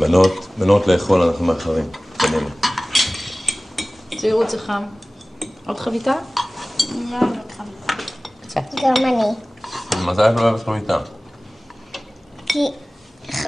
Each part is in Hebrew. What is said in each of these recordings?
בנות, בנות לאכול, אנחנו מאחרים. קדימה. זהירות זה חם. עוד חביתה? קצת. גם אני. מתי את לא אוהבת חמיתה? כי ח-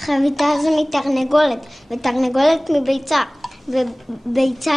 חביתה זה מתרנגולת, ותרנגולת מביצה, וביצה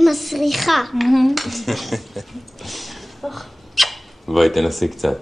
מסריחה. בואי תנסי קצת.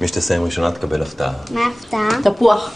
מי שתסיים ראשונה תקבל הפתעה. מה ההפתעה? תפוח.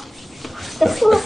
תפוח.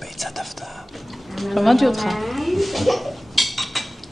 ביצת הפתעה. למדתי אותך.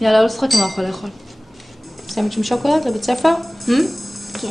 יאללה, לא לשחק עם האוכל לאכול. סנדוויץ' עם שוקולד לבית ספר? כן.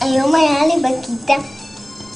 היום היה לי בכיתה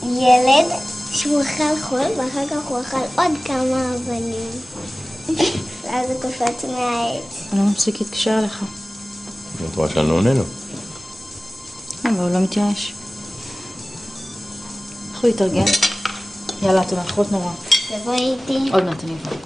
ילד שהוא אכל חול, ואחר כך הוא אכל עוד כמה אבנים. ואז הוא קפץ מהעץ. אני לא מפסיק להתקשר אליך. את רואה שאני לא עונה לו. אבל הוא לא מתייאש. איך הוא יתארגן? יאללה, אתם מאחרות נורא. תבואי איתי. עוד מעט אני אבוא.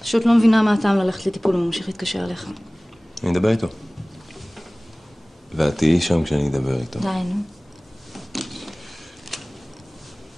פשוט לא מבינה מה הטעם ללכת לטיפול אם הוא ממשיך להתקשר אליך. אני אדבר איתו. ואת תהיי שם כשאני אדבר איתו. די, נו.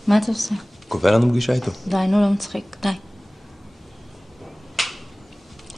מה אתה עושה? קובע לנו פגישה איתו. די, נו, לא מצחיק. די.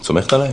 את סומכת עליי?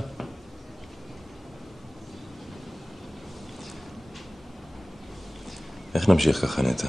איך נמשיך ככה, נטע?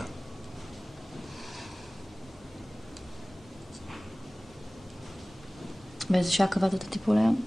באיזה שעה קבעת את הטיפול היום?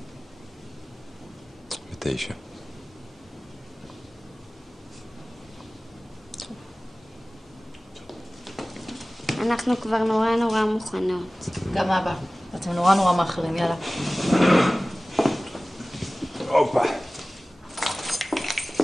בתשע. אנחנו כבר נורא נורא מוכנות. גם אבא. אתם נורא נורא מאחרים, יאללה. הופה.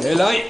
אליי.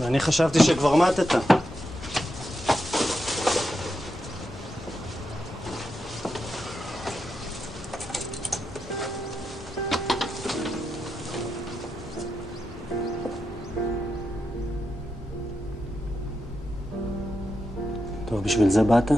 ואני חשבתי שכבר מתת. טוב, בשביל זה באת?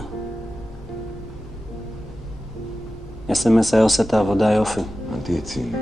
אס.אם.אס היה עושה את העבודה יופי. אל תהיה ציני.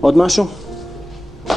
עוד משהו? זה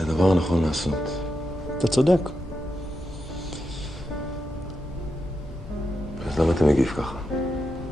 הדבר הנכון לעשות. אתה צודק. למה אתה מגיב ככה?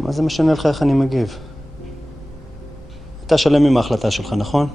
מה זה משנה לך איך אני מגיב? אתה שלם עם ההחלטה שלך, נכון?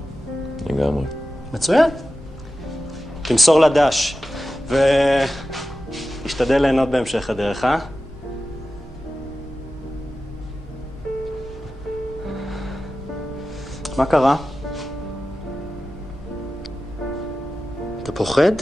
לגמרי. מצוין. תמסור לדש, ותשתדל ליהנות בהמשך הדרך, אה? מה קרה? אתה פוחד?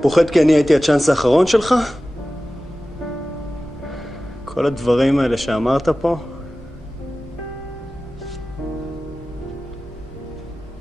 פוחד כי אני הייתי הצ'אנס האחרון שלך? כל הדברים האלה שאמרת פה,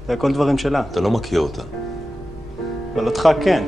זה הכל דברים שלה. אתה לא מכיר אותה. אבל אותך כן.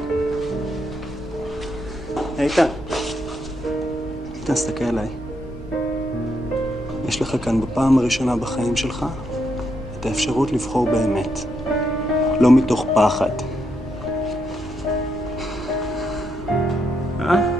איתן. איתן, תסתכל עליי. יש לך כאן בפעם הראשונה בחיים שלך את האפשרות לבחור באמת. לא מתוך פחד. אה?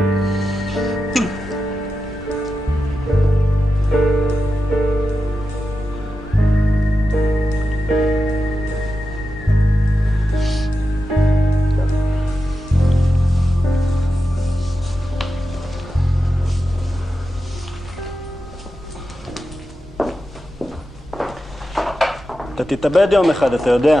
אתה תתאבד יום אחד, אתה יודע.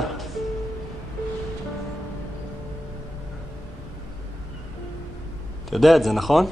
אתה יודע את זה, נכון?